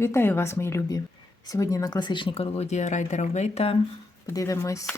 Вітаю вас, мої любі! Сьогодні на класичній колоді Райдера Вейта подивимось,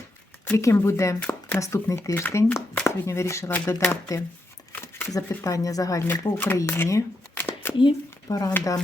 яким буде наступний тиждень. Сьогодні вирішила додати запитання загальне по Україні і порада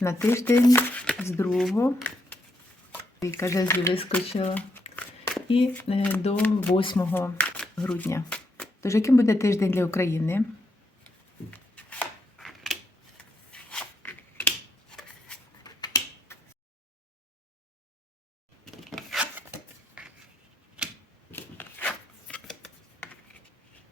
на тиждень з 2 яка жезлі вискочила, і е, до 8 грудня. Тож, яким буде тиждень для України?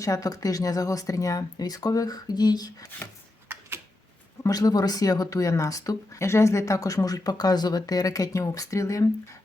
Початок тижня загострення військових дій. Можливо, Росія готує наступ. Жезли також можуть показувати ракетні обстріли,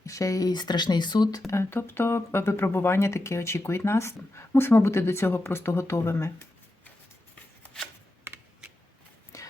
ще й страшний суд. Е, Тобто випробування таке очікують нас. Мусимо бути до цього просто готовими.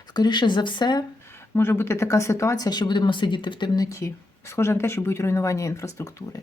Скоріше за все, може бути така ситуація, що будемо сидіти в темноті. Схоже на те, що будуть руйнування інфраструктури.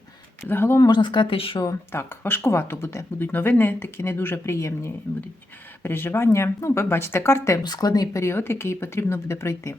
Загалом можна сказати, що так, важкувато буде. Будуть новини такі не дуже приємні, будуть переживання. Ну, ви бачите, карти складний період, який потрібно буде пройти.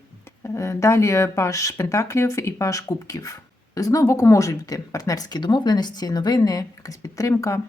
Е, Далі паш пентаклів і паш кубків. З одного боку можуть бути партнерські домовленості, новини, якась підтримка.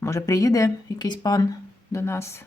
Може, приїде якийсь пан до нас.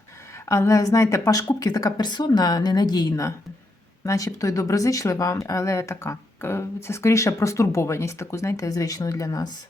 Але знаєте, паш кубків така персона ненадійна, начебто й доброзичлива, але така. Е, Це скоріше про стурбованість, таку, знаєте, звичну для нас.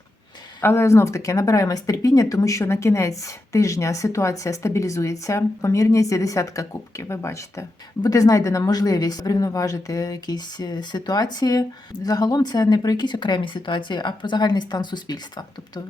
Але знов таки набираємось терпіння, тому що на кінець тижня ситуація стабілізується. Помірність є десятка кубків. Ви бачите, буде знайдена можливість врівноважити якісь е, ситуації. Загалом це не про якісь окремі ситуації, а про загальний стан суспільства. Тобто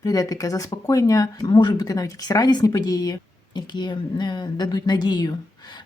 прийде таке заспокоєння, можуть бути навіть якісь радісні події, які е, дадуть надію.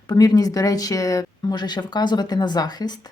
Помірність, до речі, може ще вказувати на захист.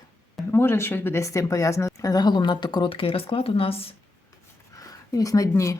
Може, щось буде з цим пов'язано. Загалом надто короткий розклад у нас. І ось на дні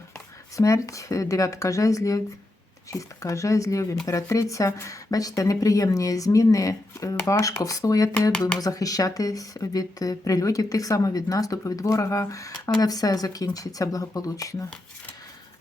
смерть, дев'ятка жезлів, шістка жезлів, імператриця. Бачите, неприємні зміни, е, важко встояти, будемо захищатись від е, прильотів, тих самих від наступу, від ворога, але все закінчиться благополучно.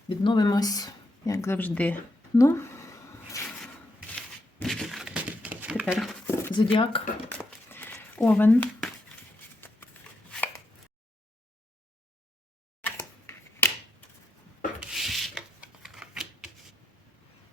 Відновимось, як завжди. Ну, тепер зодіак, овен.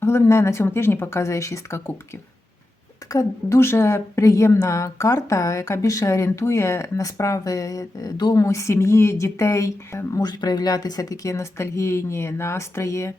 Головне на цьому тижні показує шістка кубків. Така дуже приємна карта, яка більше орієнтує на справи дому, сім'ї, дітей. Можуть проявлятися такі ностальгійні настрої,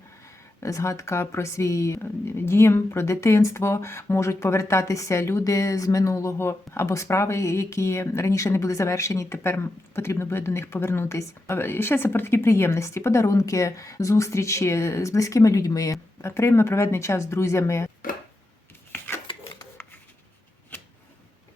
згадка про свій дім, про дитинство, можуть повертатися люди з минулого або справи, які раніше не були завершені, тепер потрібно буде до них повернутись. А Ще це про такі приємності, подарунки, зустрічі з близькими людьми, приємно проведений час з друзями.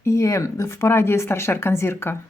І в пораді старша арканзірка.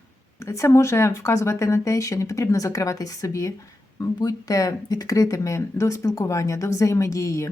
Це може вказувати на те, що не потрібно закриватись собі. Будьте відкритими до спілкування, до взаємодії.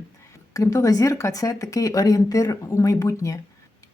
Крім того, зірка це такий орієнтир у майбутнє,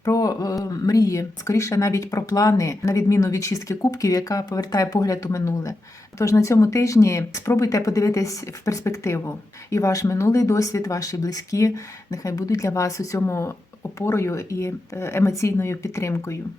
про е, мрії, скоріше навіть про плани, на відміну від шістки кубків, яка повертає погляд у минуле. Тож на цьому тижні спробуйте подивитись в перспективу. І ваш минулий досвід, ваші близькі, нехай будуть для вас у цьому опорою і е, емоційною підтримкою.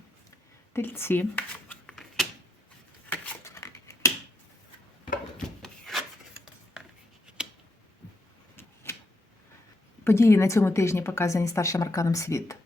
Тельці. Події на цьому тижні показані старшим арканом світ.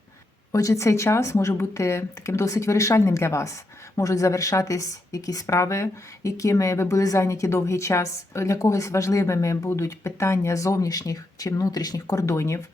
Отже, цей час може бути таким досить вирішальним для вас. Можуть завершатись якісь справи, якими ви були зайняті довгий час. Для когось важливими будуть питання зовнішніх чи внутрішніх кордонів.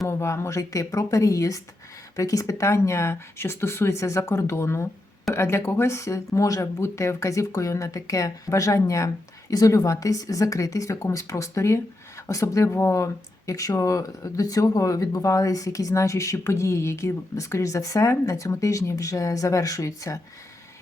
Мова може йти про переїзд, про якісь питання, що стосуються за кордону. А для когось може бути вказівкою на таке бажання ізолюватись, закритись в якомусь просторі, особливо якщо до цього відбувалися якісь значущі події, які, скоріш за все, на цьому тижні вже завершуються.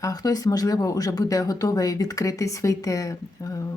А хтось, можливо, вже буде готовий відкритись, вийти е,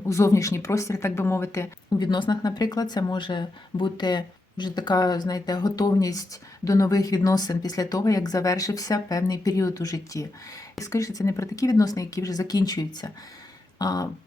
у зовнішній простір, так би мовити. У відносинах, наприклад, це може бути вже така, знаєте, готовність до нових відносин після того, як завершився певний період у житті. І скоріше, це не про такі відносини, які вже закінчуються.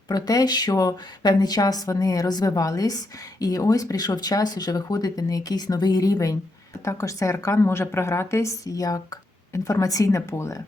Про те, що певний час вони розвивались, і ось прийшов час уже виходити на якийсь новий рівень. Також цей аркан може програтись як інформаційне поле.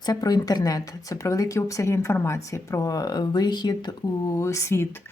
Це про інтернет, це про великі обсяги інформації, про вихід у світ.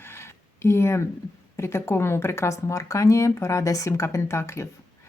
І при такому прекрасному аркані порада сімка пентаклів.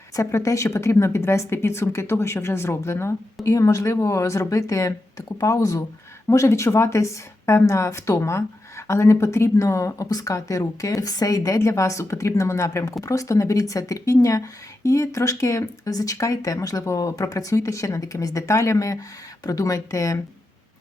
Це про те, що потрібно підвести підсумки того, що вже зроблено, і можливо зробити таку паузу. Може відчуватись певна втома, але не потрібно опускати руки. Все йде для вас у потрібному напрямку. Просто наберіться терпіння і трошки зачекайте, можливо, пропрацюйте ще над якимись деталями, продумайте,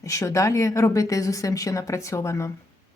що далі робити з усім, що напрацьовано.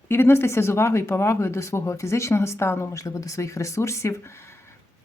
І відноситися з увагою і повагою до свого фізичного стану, можливо, до своїх ресурсів.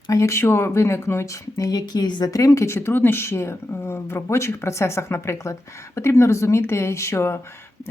А якщо виникнуть якісь затримки чи труднощі е, в робочих процесах, наприклад, потрібно розуміти, що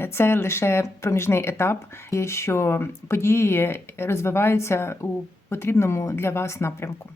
це лише проміжний етап, і що події розвиваються у потрібному для вас напрямку.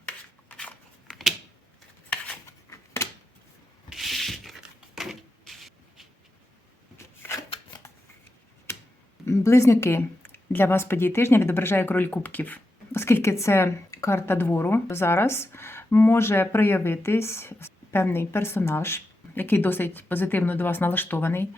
Близнюки для вас події тижня відображає король кубків. Оскільки це карта двору зараз може проявитись певний персонаж, який досить позитивно до вас налаштований.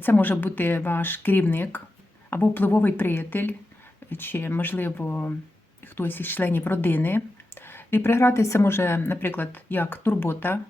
Це може бути ваш керівник або впливовий приятель, чи, можливо, хтось із членів родини. І пригратися може, наприклад, як турбота,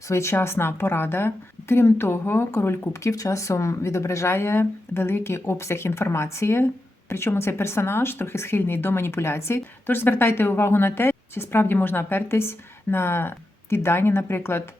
своєчасна порада. Крім того, король кубків часом відображає великий обсяг інформації. Причому цей персонаж трохи схильний до маніпуляцій. Тож звертайте увагу на те, чи справді можна опертись на ті дані, наприклад,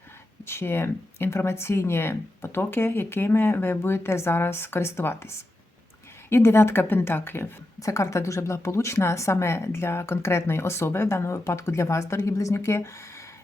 чи інформаційні потоки, якими ви будете зараз користуватись. І дев'ятка пентаклів. Ця карта дуже благополучна саме для конкретної особи, в даному випадку для вас, дорогі близнюки.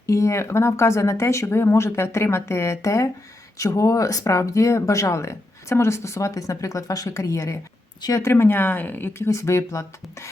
І вона вказує на те, що ви можете отримати те, чого справді бажали. Це може стосуватись, наприклад, вашої кар'єри чи отримання якихось виплат,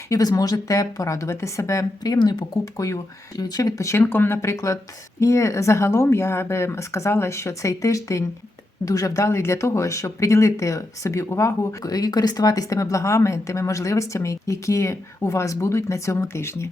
і ви зможете порадувати себе приємною покупкою чи відпочинком, наприклад. І загалом я би сказала, що цей тиждень. Дуже вдалий для того, щоб приділити собі увагу і користуватись тими благами, тими можливостями, які у вас будуть на цьому тижні.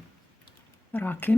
Раки.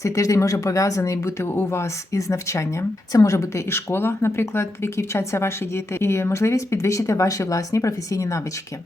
Цей тиждень може пов'язаний бути у вас із навчанням. Це може бути і школа, наприклад, в якій вчаться ваші діти, і можливість підвищити ваші власні професійні навички.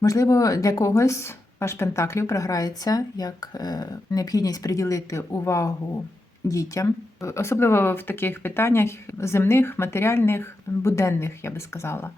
Можливо, для когось ваш пентаклів програється як е, необхідність приділити увагу дітям, особливо в таких питаннях земних, матеріальних, буденних, я би сказала.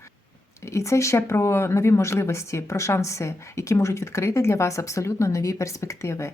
І це ще про нові можливості, про шанси, які можуть відкрити для вас абсолютно нові перспективи.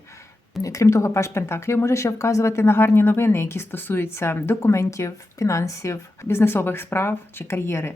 Крім того, паш Пентаклів може ще вказувати на гарні новини, які стосуються документів, фінансів, бізнесових справ чи кар'єри.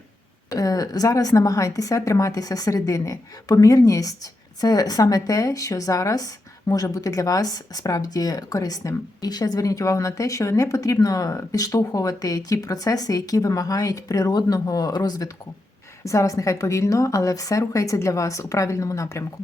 Е, Зараз намагайтеся триматися середини. Помірність це саме те, що зараз може бути для вас справді корисним. І ще зверніть увагу на те, що не потрібно підштовхувати ті процеси, які вимагають природного розвитку. Зараз нехай повільно, але все рухається для вас у правильному напрямку.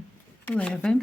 Леви.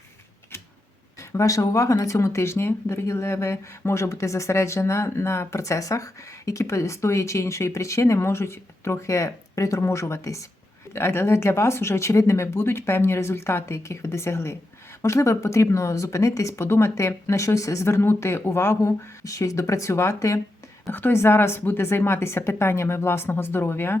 Ваша увага на цьому тижні, дорогі леви, може бути зосереджена на процесах, які з тої чи іншої причини можуть трохи приторможуватись. Але для вас вже очевидними будуть певні результати, яких ви досягли. Можливо, потрібно зупинитись, подумати, на щось звернути увагу, щось допрацювати. Хтось зараз буде займатися питаннями власного здоров'я.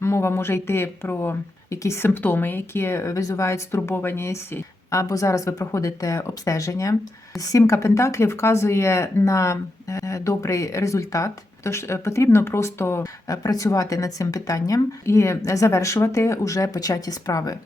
Мова може йти про якісь симптоми, які визивають стурбованість або зараз ви проходите обстеження. Сімка пентаклів вказує на е, добрий результат. Тож е, потрібно просто е, працювати над цим питанням і завершувати уже початі справи.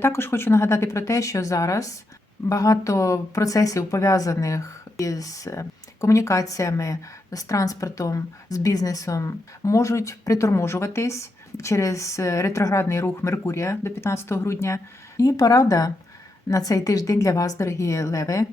Також хочу нагадати про те, що зараз багато процесів пов'язаних із комунікаціями, з транспортом, з бізнесом можуть приторможуватись через ретроградний рух Меркурія до 15 грудня. І порада на цей тиждень для вас, дорогі леви,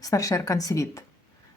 старший аркан світ.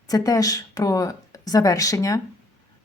Це теж про завершення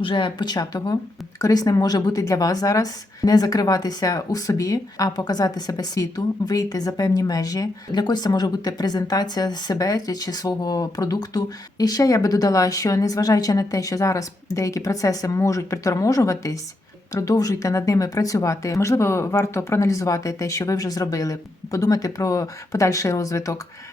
вже початого. Корисним може бути для вас зараз не закриватися у собі, а показати себе світу, вийти за певні межі. Для когось це може бути презентація себе чи свого продукту. І ще я би додала, що незважаючи на те, що зараз деякі процеси можуть приторможуватись. Продовжуйте над ними працювати. Можливо, варто проаналізувати те, що ви вже зробили, подумати про подальший розвиток.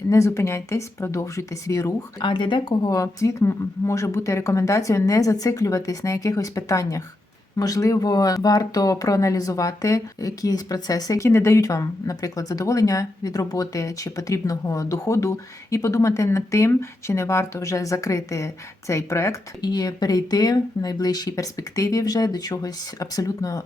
Не зупиняйтесь, продовжуйте свій рух. А для декого світ може бути рекомендацією не зациклюватись на якихось питаннях. Можливо, варто проаналізувати якісь процеси, які не дають вам, наприклад, задоволення від роботи чи потрібного доходу, і подумати над тим, чи не варто вже закрити цей проект і перейти в найближчій перспективі вже до чогось абсолютно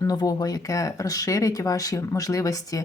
нового, яке розширить ваші можливості, е,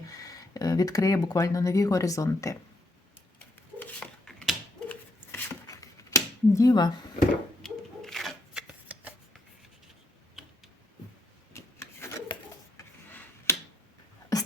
відкриє буквально нові горизонти. Діва.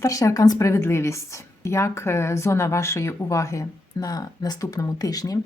Старший аркан справедливість. Як е, зона вашої уваги на наступному тижні?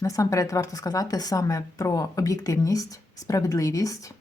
Насамперед варто сказати саме про об'єктивність, справедливість.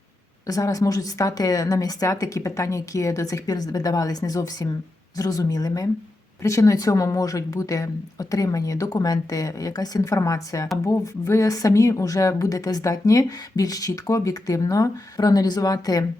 Зараз можуть стати на місця такі питання, які до цих пір видавались не зовсім зрозумілими. Причиною цьому можуть бути отримані документи, якась інформація, або ви самі вже будете здатні більш чітко, об'єктивно проаналізувати е,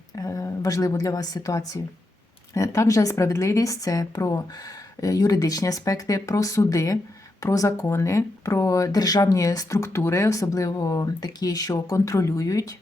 важливу для вас ситуацію. Е, Також справедливість це про е, юридичні аспекти, про суди, про закони, про державні структури, особливо такі, що контролюють.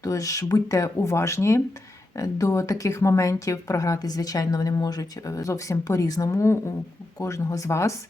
Тож будьте уважні е, до таких моментів. Програти, звичайно, вони можуть зовсім по-різному у кожного з вас.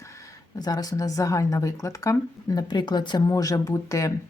Зараз у нас загальна викладка. Наприклад, це може бути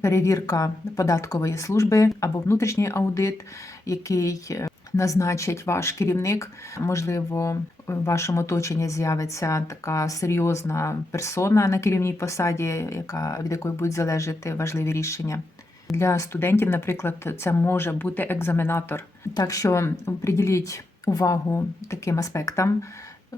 перевірка податкової служби або внутрішній аудит, який назначить ваш керівник. Можливо, в вашому оточенні з'явиться така серйозна персона на керівній посаді, яка від якої будуть залежати важливі рішення. Для студентів, наприклад, це може бути екзаменатор. Так що приділіть увагу таким аспектам.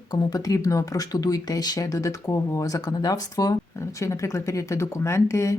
Кому потрібно, проштудуйте ще додатково законодавство, чи, наприклад, перевірте документи.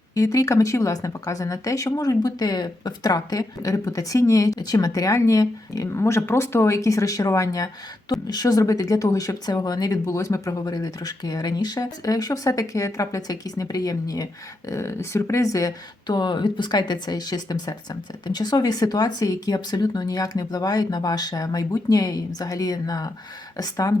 І трійка мечів, власне, показує на те, що можуть бути втрати репутаційні чи матеріальні, може просто якісь розчарування. То що зробити для того, щоб цього не відбулось, ми проговорили трошки раніше. Якщо все-таки трапляться якісь неприємні е, сюрпризи, то відпускайте це з чистим серцем. Це тимчасові ситуації, які абсолютно ніяк не впливають на ваше майбутнє і взагалі на стан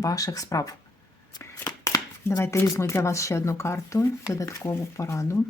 ваших справ. Давайте візьму для вас ще одну карту, додаткову пораду.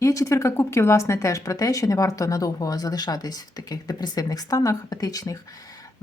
І четвірка кубків, власне, теж про те, що не варто надовго залишатись в таких депресивних станах апатичних.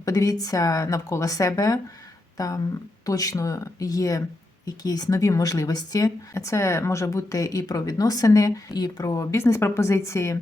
Подивіться навколо себе, там точно є якісь нові можливості. Це може бути і про відносини, і про бізнес-пропозиції.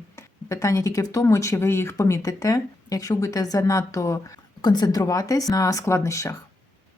Питання тільки в тому, чи ви їх помітите. Якщо будете занадто концентруватись на складнощах,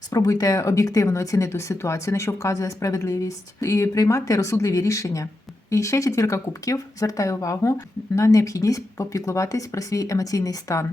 спробуйте об'єктивно оцінити ситуацію, на що вказує справедливість, і приймати розсудливі рішення. І ще четвірка кубків звертає увагу на необхідність попіклуватись про свій емоційний стан.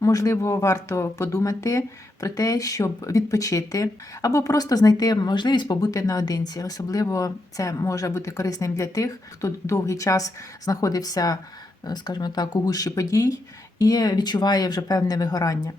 Можливо, варто подумати про те, щоб відпочити, або просто знайти можливість побути наодинці. Особливо це може бути корисним для тих, хто довгий час знаходився, е, скажімо так, у гущі подій і відчуває вже певне вигорання.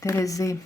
Терези.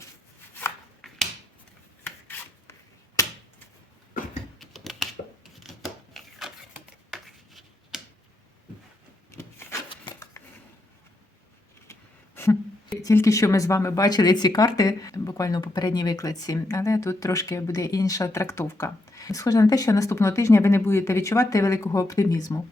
Тільки що ми з вами бачили ці карти буквально у попередній викладці, але тут трошки буде інша трактовка. Схоже на те, що наступного тижня ви не будете відчувати великого оптимізму.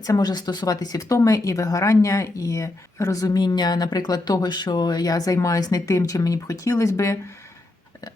Це може стосуватися і втоми, і вигорання, і розуміння, наприклад, того, що я займаюся не тим, чим мені б хотілося би.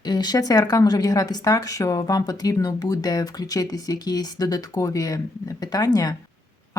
І Ще цей аркан може відігратись так, що вам потрібно буде включитись в якісь додаткові питання,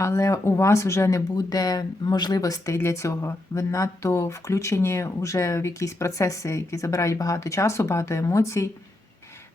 але у вас вже не буде можливостей для цього. Ви надто включені вже в якісь процеси, які забирають багато часу, багато емоцій.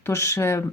Тож е,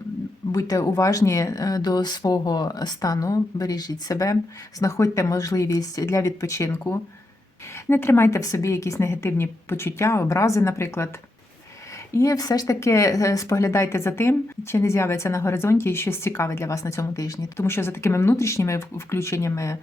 будьте уважні е, до свого стану, бережіть себе, знаходьте можливість для відпочинку. Не тримайте в собі якісь негативні почуття, образи, наприклад. І все ж таки е, споглядайте за тим, чи не з'явиться на горизонті щось цікаве для вас на цьому тижні. Тому що за такими внутрішніми включеннями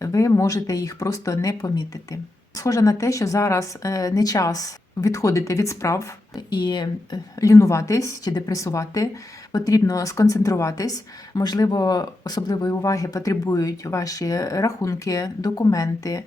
ви можете їх просто не помітити. Схоже на те, що зараз е, не час відходити від справ і е, лінуватись чи депресувати. Потрібно сконцентруватись. Можливо, особливої уваги потребують ваші рахунки, документи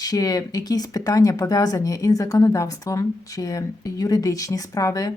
чи якісь питання пов'язані із законодавством чи юридичні справи.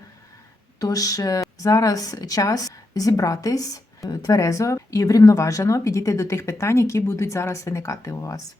Тож е, зараз час зібратись е, тверезо і врівноважено підійти до тих питань, які будуть зараз виникати у вас.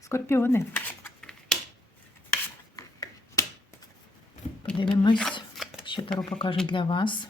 Скорпіони. Подивимось, що Таро покаже для вас.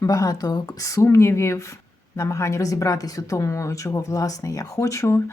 Багато сумнівів, намагань розібратись у тому, чого власне я хочу,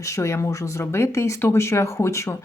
що я можу зробити із того, що я хочу.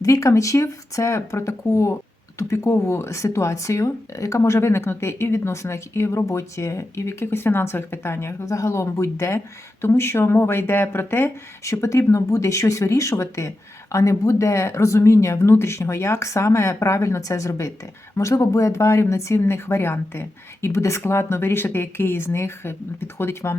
Двійка мечів це про таку тупікову ситуацію, яка може виникнути і в відносинах, і в роботі, і в якихось фінансових питаннях, загалом будь-де, тому що мова йде про те, що потрібно буде щось вирішувати, а не буде розуміння внутрішнього, як саме правильно це зробити. Можливо, буде два рівноцінних варіанти, і буде складно вирішити, який з них підходить вам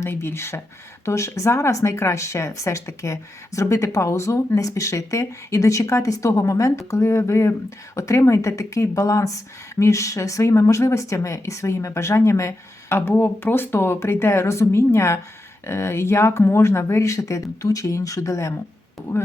найбільше. Тож зараз найкраще все ж таки зробити паузу, не спішити і дочекатись того моменту, коли ви отримаєте такий баланс між своїми можливостями і своїми бажаннями, або просто прийде розуміння, е, як можна вирішити ту чи іншу дилему.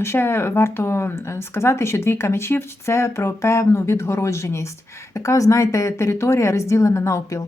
Ще варто е, сказати, що двійка мечів це про певну відгородженість. Така, знаєте, територія розділена навпіл,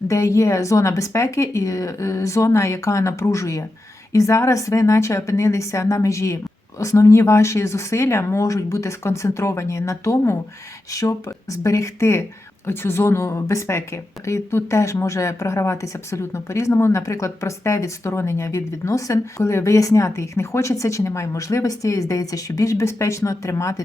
де є зона безпеки і е, зона, яка напружує. І зараз ви, наче, опинилися на межі. Основні ваші зусилля можуть бути сконцентровані на тому, щоб зберегти оцю зону безпеки. І тут теж може програватися абсолютно по-різному. Наприклад, просте відсторонення від відносин, коли виясняти їх не хочеться чи немає можливості, і здається, що більш безпечно тримати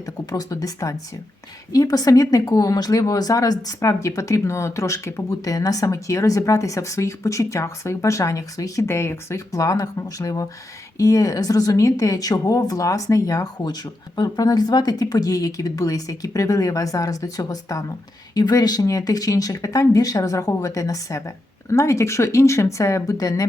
таку просто дистанцію. І по самітнику, можливо, зараз справді потрібно трошки побути на самоті, розібратися в своїх почуттях, своїх бажаннях, своїх ідеях, своїх планах, можливо, і зрозуміти, чого власне я хочу. Проаналізувати ті події, які відбулися, які привели вас зараз до цього стану, і в вирішенні тих чи інших питань більше розраховувати на себе, навіть якщо іншим це буде не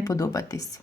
подобатись.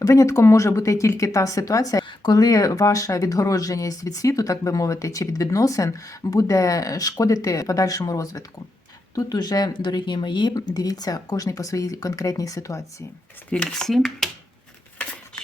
Винятком може бути тільки та ситуація, коли ваша відгородженість від світу, так би мовити, чи від відносин буде шкодити подальшому розвитку. Тут уже, дорогі мої, дивіться кожний по своїй конкретній ситуації. Стрільці,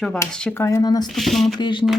що вас чекає на наступному тижні?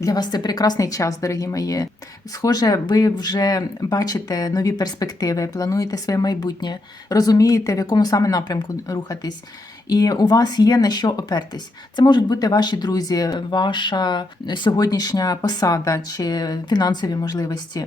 Для вас це прекрасний час, дорогі мої. Схоже, ви вже бачите нові перспективи, плануєте своє майбутнє, розумієте, в якому саме напрямку рухатись. І у вас є на що опертись. Це можуть бути ваші друзі, ваша сьогоднішня посада чи фінансові можливості.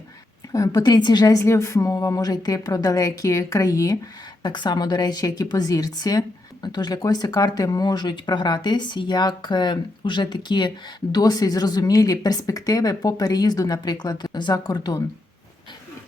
По трійці жезлів мова може йти про далекі краї, так само, до речі, як і по зірці. Тож для когось ці карти можуть програтись як е, уже такі досить зрозумілі перспективи по переїзду, наприклад, за кордон.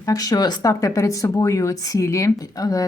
Так що ставте перед собою цілі,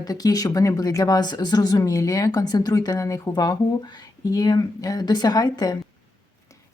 такі, щоб вони були для вас зрозумілі, концентруйте на них увагу і е, досягайте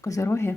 козероги.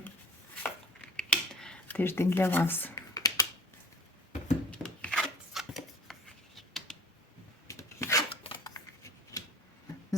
Тиждень для вас.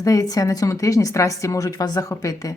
Здається, на цьому тижні страсті можуть вас захопити.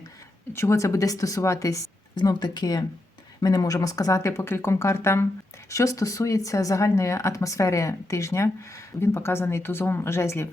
Чого це буде стосуватись? Знов таки, ми не можемо сказати по кільком картам. Що стосується загальної атмосфери тижня, він показаний тузом жезлів.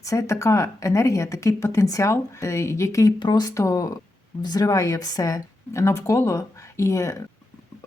Це така енергія, такий потенціал, е, який просто взриває все навколо, і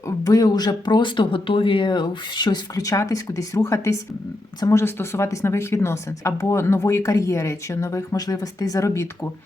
ви вже просто готові щось включатись, кудись рухатись. Це може стосуватись нових відносин або нової кар'єри чи нових можливостей заробітку.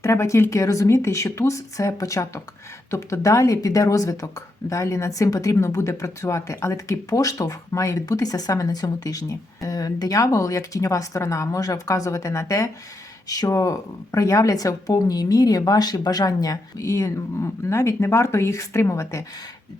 Треба тільки розуміти, що туз це початок. Тобто далі піде розвиток, далі над цим потрібно буде працювати. Але такий поштовх має відбутися саме на цьому тижні. Е, Диявол, як тіньова сторона, може вказувати на те, що проявляться в повній мірі ваші бажання, і навіть не варто їх стримувати.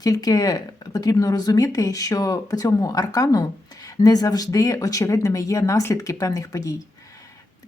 Тільки потрібно розуміти, що по цьому аркану не завжди очевидними є наслідки певних подій.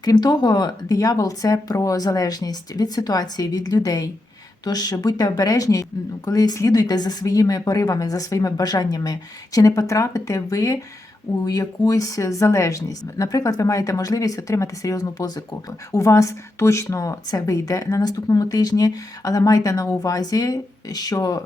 Крім того, диявол це про залежність від ситуації, від людей. Тож будьте обережні, коли слідуєте за своїми поривами, за своїми бажаннями, чи не потрапите ви у якусь залежність. Наприклад, ви маєте можливість отримати серйозну позику. У вас точно це вийде на наступному тижні, але майте на увазі, що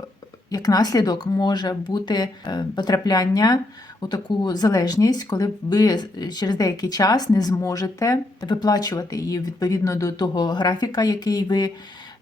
як наслідок може бути е, потрапляння у таку залежність, коли ви через деякий час не зможете виплачувати її відповідно до того графіка, який ви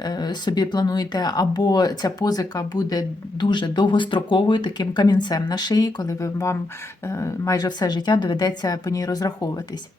е, собі плануєте, або ця позика буде дуже довгостроковою, таким камінцем на шиї, коли вам е, майже все життя доведеться по ній розраховуватись.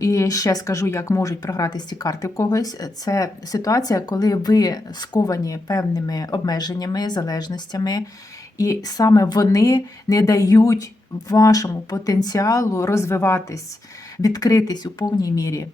І ще скажу, як можуть програтись ці карти в когось. Це ситуація, коли ви сковані певними обмеженнями, залежностями, і саме вони не дають вашому потенціалу розвиватись, відкритись у повній мірі.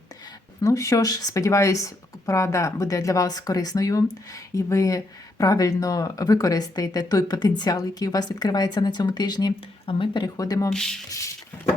Ну що ж, сподіваюсь, порада буде для вас корисною, і ви правильно використаєте той потенціал, який у вас відкривається на цьому тижні. А ми переходимо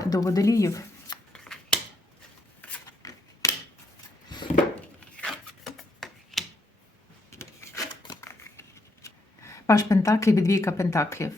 до водоліїв. Паш Пентаклів і двійка Пентаклів.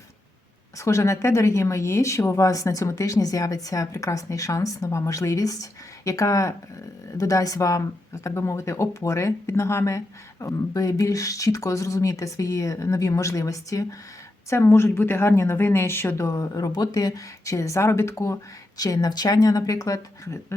Схоже на те, дорогі мої, що у вас на цьому тижні з'явиться прекрасний шанс, нова можливість, яка е, додасть вам, так би мовити, опори під ногами, ви більш чітко зрозумієте свої нові можливості. Це можуть бути гарні новини щодо роботи чи заробітку, чи навчання, наприклад.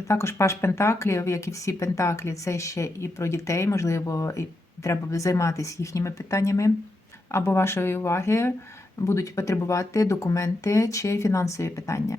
Також паш Пентаклів, як і всі Пентаклі, це ще і про дітей, можливо, і треба би займатися їхніми питаннями або вашої уваги будуть потребувати документи чи фінансові питання.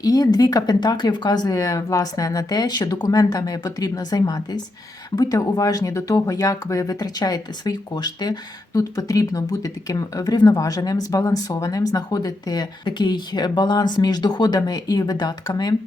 І двійка пентаклів вказує власне на те, що документами потрібно займатись. Будьте уважні до того, як ви витрачаєте свої кошти. Тут потрібно бути таким врівноваженим, збалансованим, знаходити такий баланс між доходами і видатками.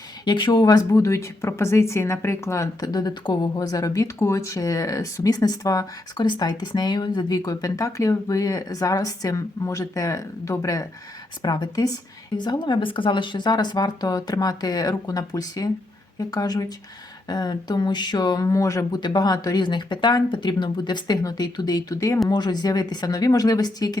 Якщо у вас будуть пропозиції, наприклад, додаткового заробітку чи сумісництва, скористайтесь нею за двійкою пентаклів. Ви зараз цим можете добре справитись. І загалом я би сказала, що зараз варто тримати руку на пульсі, як кажуть. е, Тому що може бути багато різних питань, потрібно буде встигнути і туди, і туди. Можуть з'явитися нові можливості, які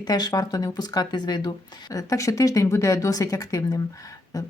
теж варто не впускати з виду. Е, Так що тиждень буде досить активним.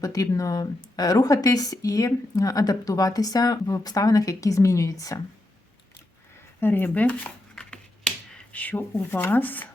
Потрібно е, рухатись і е, адаптуватися в обставинах, які змінюються. Риби, що у вас?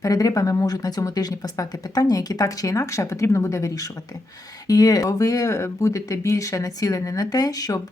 Перед рибами можуть на цьому тижні постати питання, які так чи інакше потрібно буде вирішувати. І ви будете більше націлені на те, щоб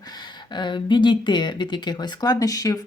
е, відійти від якихось складнощів,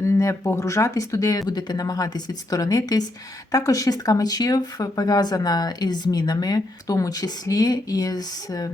не погружатись туди, будете намагатись відсторонитись. Також шістка мечів пов'язана із змінами, в тому числі із е,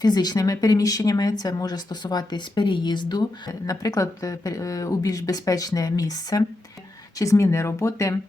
фізичними переміщеннями. Це може стосуватись переїзду, наприклад, е, е, у більш безпечне місце чи зміни роботи.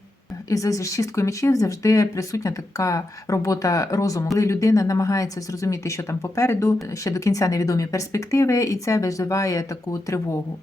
І за шісткою мечів завжди присутня така робота розуму, коли людина намагається зрозуміти, що там попереду, ще до кінця невідомі перспективи, і це визиває таку тривогу.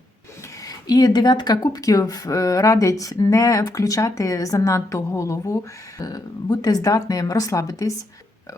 І дев'ятка кубків е, радить не включати занадто голову, е, бути здатним розслабитись,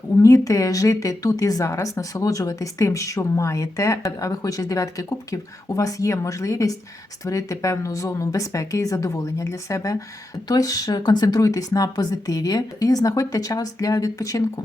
уміти жити тут і зараз, насолоджуватись тим, що маєте. А виходячи з дев'ятки кубків, у вас є можливість створити певну зону безпеки і задоволення для себе. Тож концентруйтесь на позитиві і знаходьте час для відпочинку.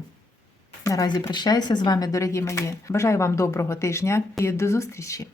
Наразі прощаюся з вами, дорогі мої. Бажаю вам доброго тижня і до зустрічі!